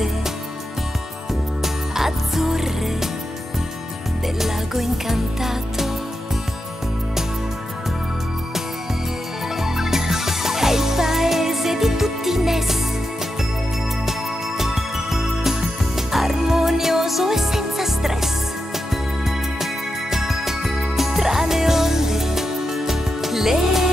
calde, azzurre del lago incantato.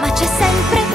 Ma c'è sempre,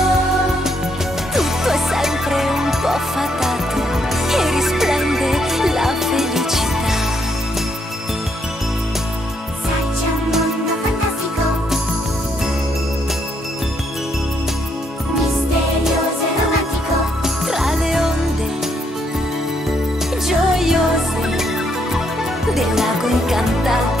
del lago incantato.